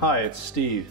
Hi, it's Steve.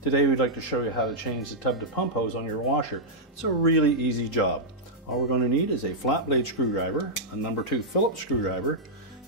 Today we'd like to show you how to change the tub to pump hose on your washer. It's a really easy job. All we're going to need is a flat blade screwdriver, a number two Phillips screwdriver,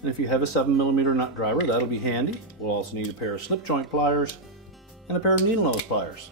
and if you have a 7 millimeter nut driver, that'll be handy. We'll also need a pair of slip joint pliers and a pair of needle nose pliers.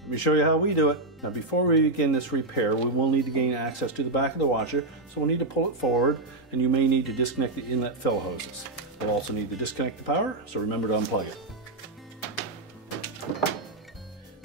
Let me show you how we do it. Now before we begin this repair, we will need to gain access to the back of the washer, so we'll need to pull it forward, and you may need to disconnect the inlet fill hoses. We'll also need to disconnect the power, so remember to unplug it.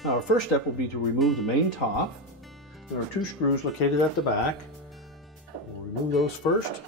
Now our first step will be to remove the main top. There are two screws located at the back. We'll remove those first.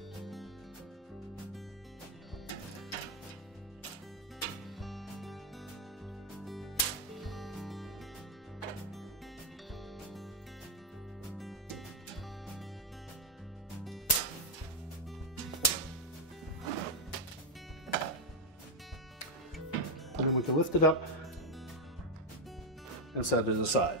Set it aside.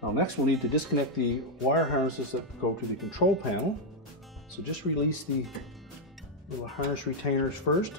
Now next we'll need to disconnect the wire harnesses that go to the control panel. So just release the little harness retainers first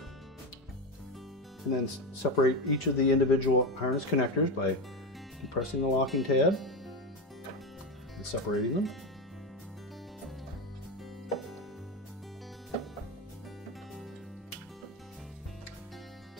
and then separate each of the individual harness connectors by depressing the locking tab and separating them.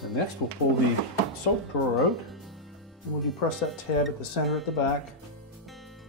And next we'll pull the soap drawer out and we'll depress that tab at the center at the back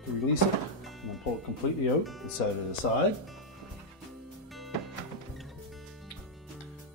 to release it and then pull it completely out and set it aside.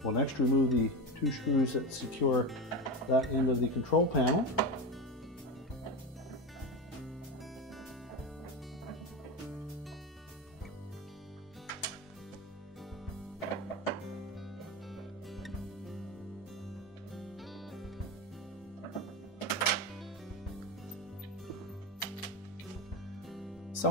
We'll next remove the two screws that secure that end of the control panel.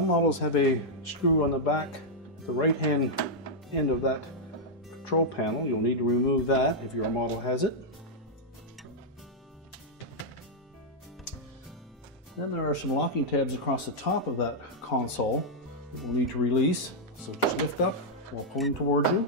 Some models have a screw on the back, the right hand end of that control panel. You'll need to remove that if your model has it. Then there are some locking tabs across the top of that console that we'll need to release. So just lift up while pulling towards you.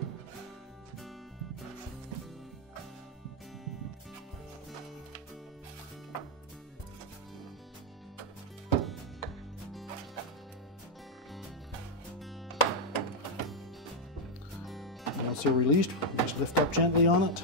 Released, just lift up gently on it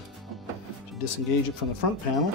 to disengage it from the front panel.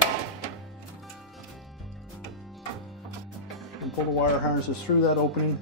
And pull the wire harnesses through that opening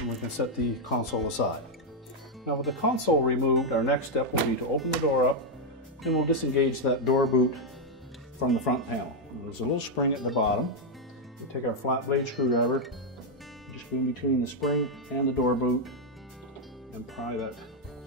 and we can set the console aside. Now with the console removed, our next step will be to open the door up and we'll disengage that door boot from the front panel. There's a little spring at the bottom. We'll take our flat blade screwdriver, just go between the spring and the door boot and pry that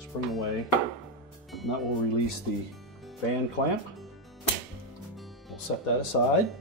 spring away and that will release the band clamp. We'll set that aside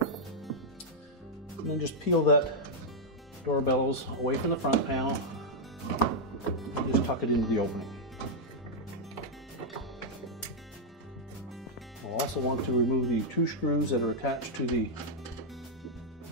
and then just peel that door bellows away from the front panel and just tuck it into the opening. We'll also want to remove the two screws that are attached to the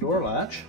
door latch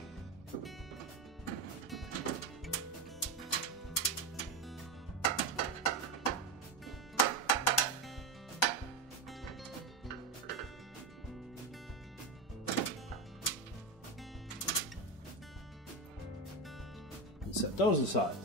set those aside.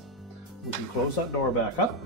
We can close that door back up.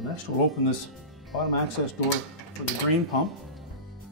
Next we'll open this bottom access door for the drain pump.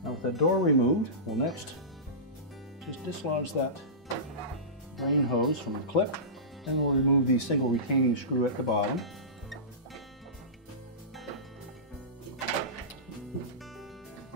Now with that door removed, we'll next just dislodge that drain hose from the clip. Then we'll remove the single retaining screw at the bottom.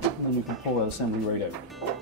And then you can pull that assembly right out.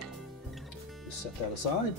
Just set that aside.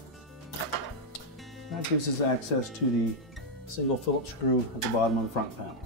That gives us access to the single Phillips screw at the bottom of the front panel.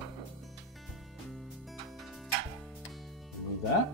Remove that.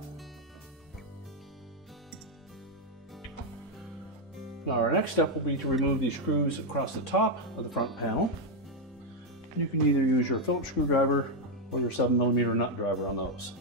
Now our next step will be to remove these screws across the top of the front panel. You can either use your Phillips screwdriver or your 7mm nut driver on those.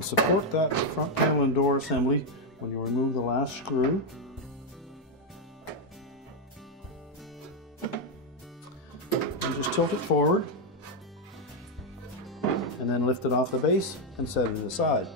Support that front panel and door assembly when you remove the last screw. And just tilt it forward and then lift it off the base and set it aside.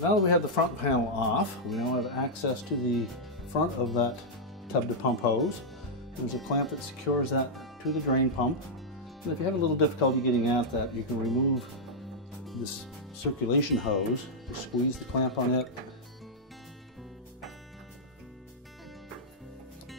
Now that we have the front panel off, we now have access to the front of that tub to pump hose. There's a clamp that secures that to the drain pump. And if you have a little difficulty getting at that, you can remove this circulation hose, just squeeze the clamp on it.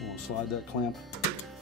We'll slide that clamp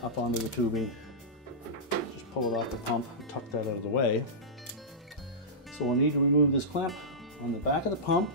up onto the tubing. Just pull it off the pump, tuck that out of the way. So we'll need to remove this clamp on the back of the pump.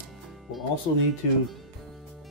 We'll also need to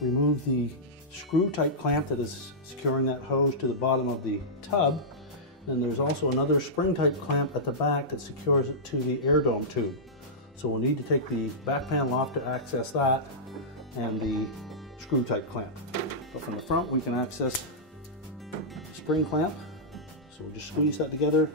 remove the screw type clamp that is securing that hose to the bottom of the tub. And there's also another spring type clamp at the back that secures it to the air dome tube. So we'll need to take the back panel off to access that and the screw type clamp. But from the front we can access the spring clamp. So we'll just squeeze that together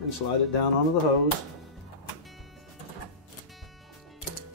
and slide it down onto the hose.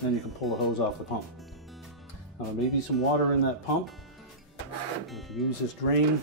Then you can pull the hose off the pump. Now there may be some water in that pump. Use this drain,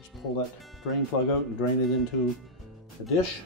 just pull that drain plug out and drain it into a dish.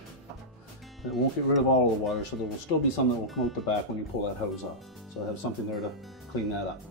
It won't get rid of all the water, so there will still be some that will come out the back when you pull that hose off. So I have something there to clean that up.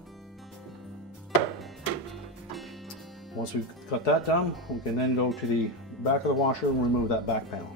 Once we've got that done, we can then go to the back of the washer and remove that back panel.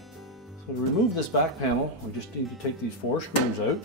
So to remove this back panel, we just need to take these four screws out.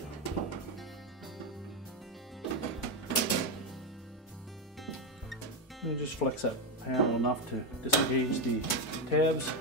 And just flex that panel enough to disengage the tabs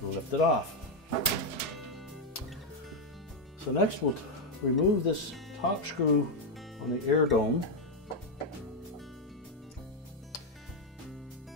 and lift it off. So next we'll remove this top screw on the air dome.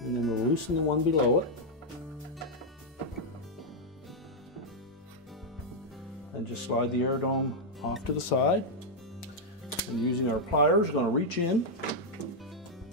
And then we'll loosen the one below it. And just slide the air dome off to the side. And using our pliers we're going to reach in.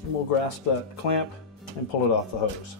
And we'll grasp that clamp and pull it off the hose.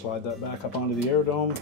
Slide that back up onto the air dome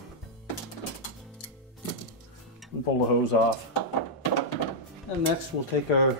and pull the hose off. And next we'll take our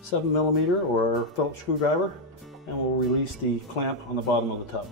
7 millimeter or Phillips screwdriver and we'll release the clamp on the bottom of the tub.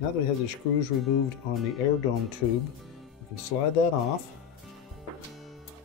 Now that we have the screws removed on the air dome tube, we can slide that off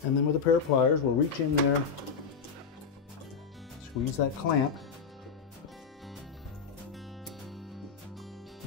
and then with a pair of pliers, we'll reach in there, squeeze that clamp,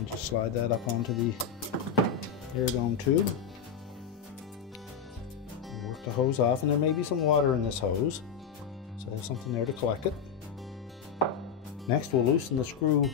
and just slide that up onto the air dome tube. Work the hose off, and there may be some water in this hose, so there's something there to collect it. Next, we'll loosen the screw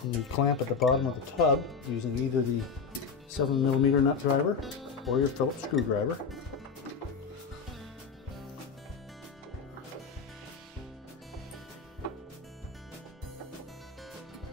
on the clamp at the bottom of the tub using either the 7 millimeter nut driver or your Phillips screwdriver.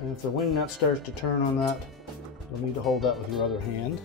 And if the wing nut starts to turn on that, you'll need to hold that with your other hand.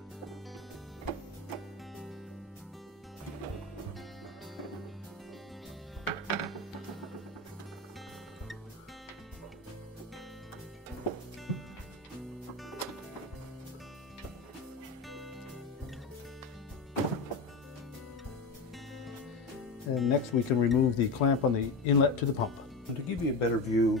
And next we can remove the clamp on the inlet to the pump. And to give you a better view,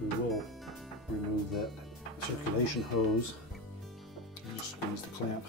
we will remove that circulation hose. Just squeeze the clamp,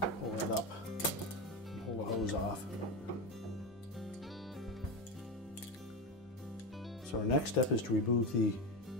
pull that up, pull the hose off. So our next step is to remove the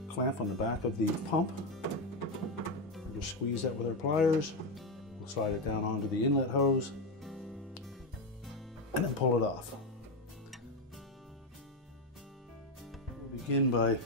clamp on the back of the pump. We'll just squeeze that with our pliers. We'll slide it down onto the inlet hose and then pull it off. We'll begin by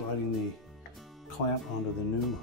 sliding the clamp onto the new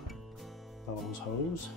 bellows hose.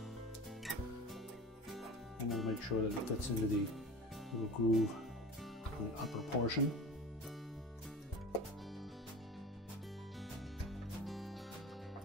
And we'll make sure that it fits into the little groove on the upper portion.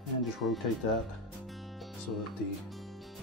And just rotate that so that the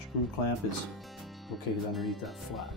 screw clamp is located underneath that flat.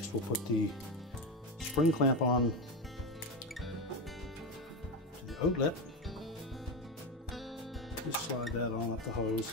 Next we'll put the spring clamp on the outlet. Just slide that on up the hose.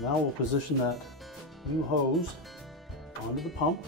Now we'll position that new hose onto the pump.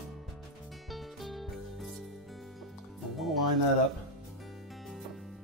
I want to line that up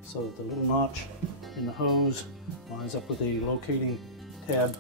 so that the little notch in the hose lines up with the locating tab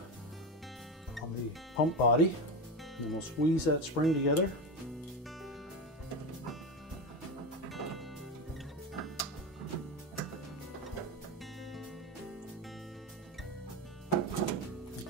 the pump body. And we'll squeeze that spring together.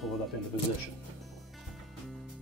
Pull it up into position.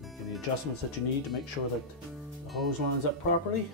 Make any adjustments that you need to make sure that the hose lines up properly.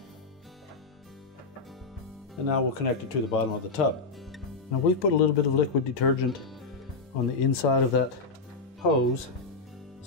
And now we'll connect it to the bottom of the tub. Now we've put a little bit of liquid detergent on the inside of that hose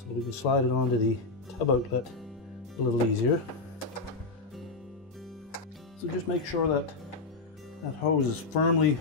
so we can slide it onto the tub outlet a little easier. So just make sure that that hose is firmly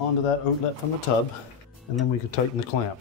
onto that outlet from the tub and then we can tighten the clamp.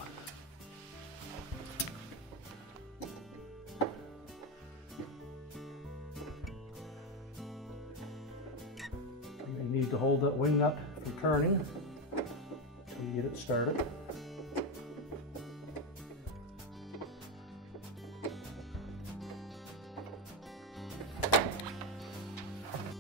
You need to hold that wing nut from turning until you get it started.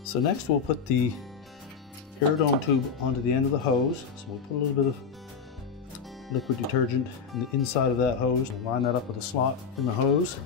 So next we'll put the air dome tube onto the end of the hose. So we'll put a little bit of liquid detergent in the inside of that hose line that up with a slot in the hose.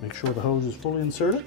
Make sure the hose is fully inserted.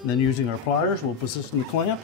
And then using our pliers, we'll position the clamp.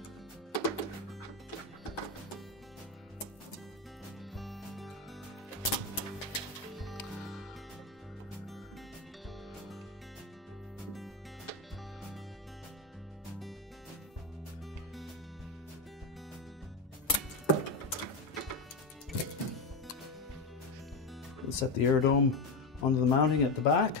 Set the air dome onto the mounting at the back.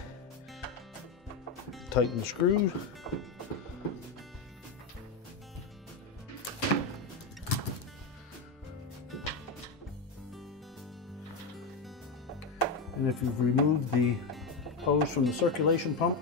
Tighten the screws. And if you've removed the hose from the circulation pump,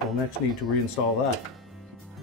we'll next need to reinstall that.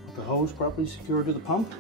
With the hose properly secured to the pump,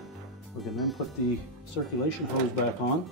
we can then put the circulation hose back on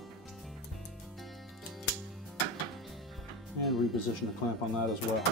reposition the clamp on that as well.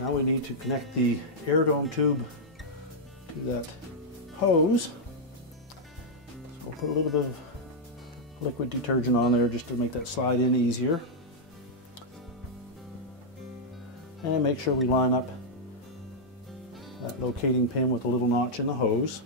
Now we need to connect the air dome tube to that hose. So we'll put a little bit of liquid detergent on there just to make that slide in easier. And make sure we line up that locating pin with a little notch in the hose.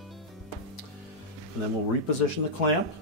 And then we'll reposition the clamp.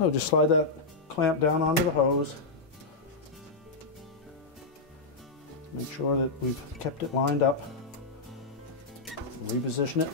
I'll just slide that clamp down onto the hose. Make sure that we've kept it lined up. Reposition it.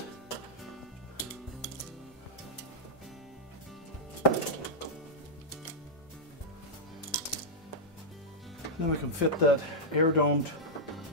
Then we can fit that air domed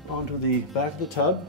onto the back of the tub.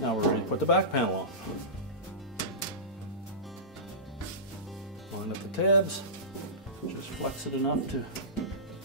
Now we're ready to put the back panel on. Line up the tabs, just flex it enough to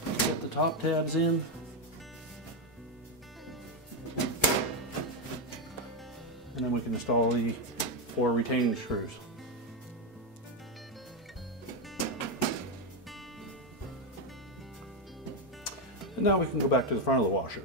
get the top tabs in. And then we can install the four retaining screws. And now we can go back to the front of the washer.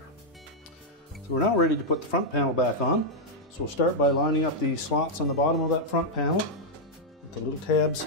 So we're now ready to put the front panel back on. So we'll start by lining up the slots on the bottom of that front panel with the little tabs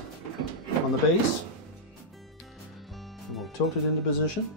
on the base. And we'll tilt it into position.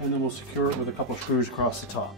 And and then we'll secure it with a couple of screws across the top.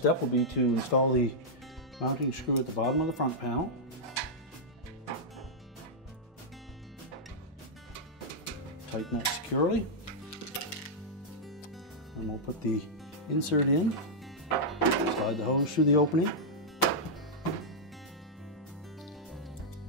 Step will be to install the mounting screw at the bottom of the front panel. Tighten that securely. And we'll put the insert in, slide the hose through the opening,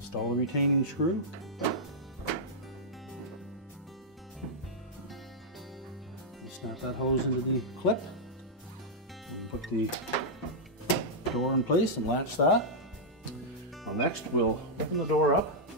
install the retaining screw, snap that hose into the clip, the door in place and latch that. Now next we'll open the door up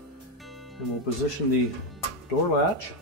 and we'll position the door latch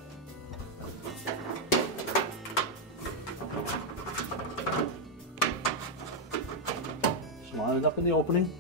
Just line it up in the opening,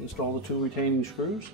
install the two retaining screws.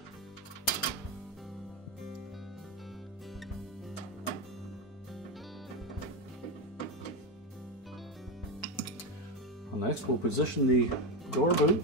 Next we'll position the door boot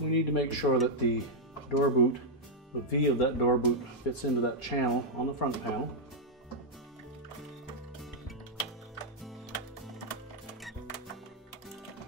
we need to make sure that the door boot the V of that door boot fits into that channel on the front panel.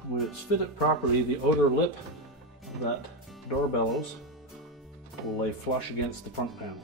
When it's fitted properly, the outer lip of that door bellows will lay flush against the front panel.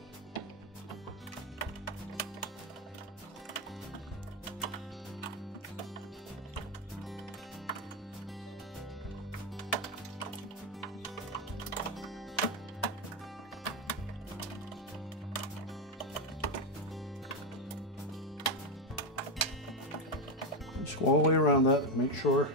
Make sure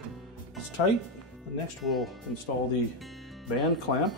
it's tight. Next we'll install the band clamp.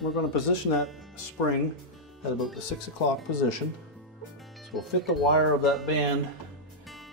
We're going to position that spring at about the six o'clock position. So we'll fit the wire of that band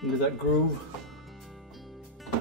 into that groove as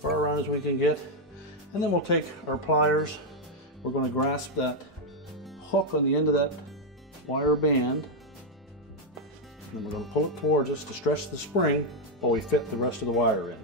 far around as we can get. And then we'll take our pliers. We're going to grasp that hook on the end of that wire band and we're going to pull it towards us to stretch the spring while we fit the rest of the wire in.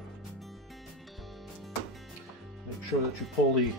Make sure that you pull the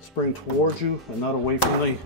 spring towards you and not away from the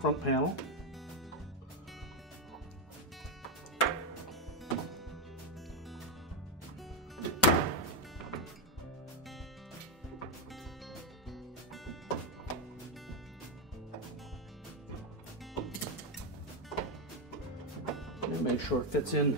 front panel. and make sure it fits in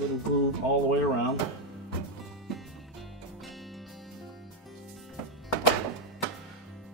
little groove all the way around.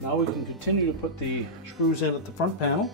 Now we can continue to put the screws in at the front panel.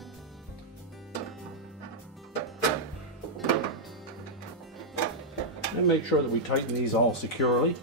And make sure that we tighten these all securely.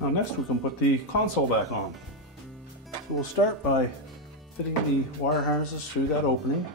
Now next we can put the console back on. So we'll start by fitting the wire harnesses through that opening.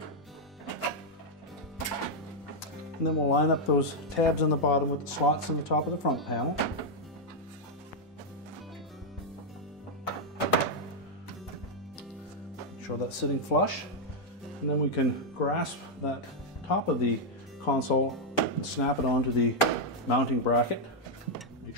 And then we'll line up those tabs on the bottom with the slots in the top of the front panel. Show that sitting flush. And then we can grasp that top of the console and snap it onto the mounting bracket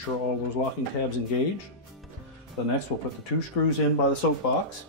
sure all those locking tabs engage. The next we'll put the two screws in by the soap box.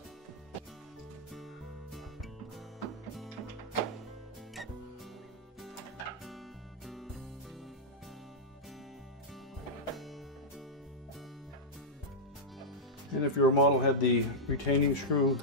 And if your model had the retaining screw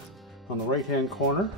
on the right hand corner,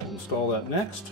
we'll install that next.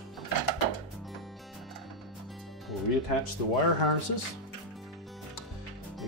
We'll reattach the wire harnesses.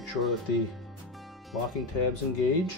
Make sure that the locking tabs engage.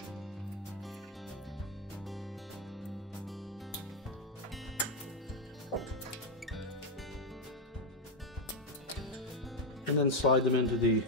And then slide them into the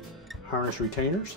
harness retainers.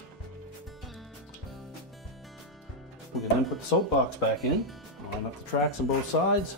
We can then put the soap box back in, line up the tracks on both sides.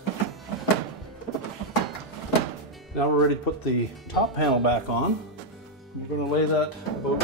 Now we're ready to put the top panel back on. We're going to lay that about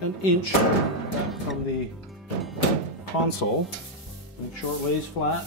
an inch from the console. Make sure it lays flat.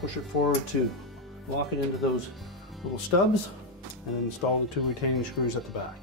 Push it forward to lock it into those little stubs and install the two retaining screws at the back.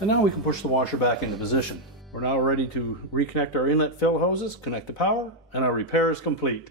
And now we can push the washer back into position. We're now ready to reconnect our inlet fill hoses, connect the power, and our repair is complete.